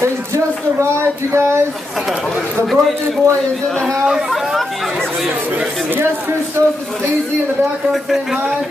He's just arrived, you guys. The birthday boy is in the house. Yes, Kristos is easy in the background saying hi.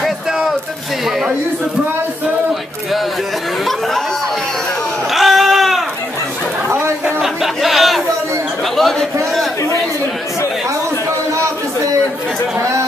Kristos, Are you surprised, sir? Oh my god. Yeah.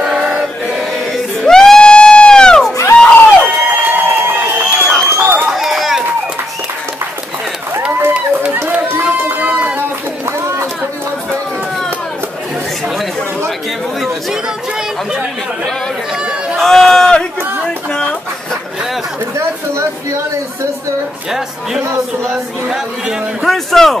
That Celestiana's sister? Yes, Hello, Celeste. How you doing? Christo.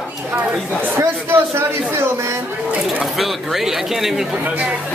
Kristos, how do you feel, man? I feel great. I can't even.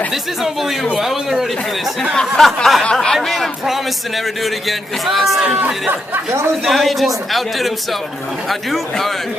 This is unbelievable. I wasn't ready for this. I, I made him promise to never do it again because last year he did it. That was the now whole he just point. outdid himself. I do? Alright.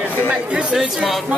Thanks, Mom.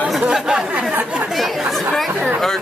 or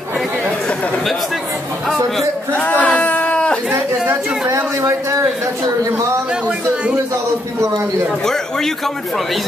lipstick? So, Chri- Kristos, is that, is that your family right there? Is that your, your mom and your? Who is all those people around you there? Where, where are you coming from?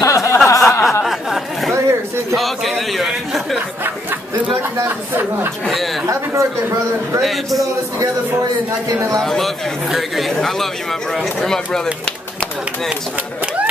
Right here. See, Oh, okay, there you are. Didn't recognize the suit, huh? Yeah. Happy birthday, brother. Gregori Thanks. put all this together for you, and I came in I love you, Gregori. I love you, my bro. You're my brother. Thanks, man.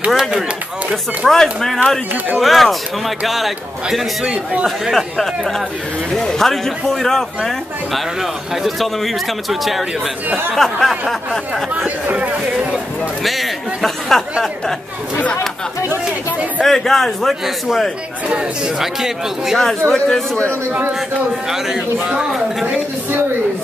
Hey, Gregori. The surprise, man. How did you pull it off? Oh my god, I didn't sleep. How did you pull it off, man? I don't know. I just told him he was coming to a charity event. Man, Hey, guys, look this way. I can't believe it. Guys, look this way. Out of your the star of Made the Series.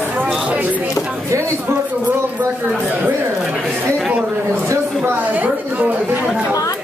Guinness Book of World Records winner, skateboarder, has just arrived. Birthday boy is in the house.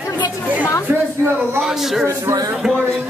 Chris, you have a long sure, year it's right here. supporting.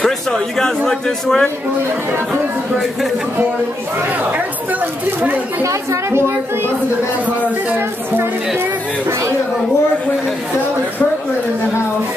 Christo, you guys look this way. Chris is great for supporting. You guys right over here, Support for Buffy the Vampire We have award-winning Sally Kirkland in the house.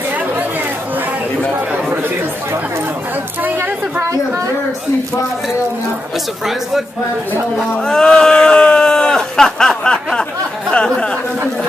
Can we get a surprise look? Derek C. Pratt, male now. a surprise look.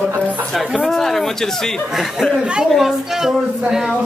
Uh, Come inside. I want you to see. The house.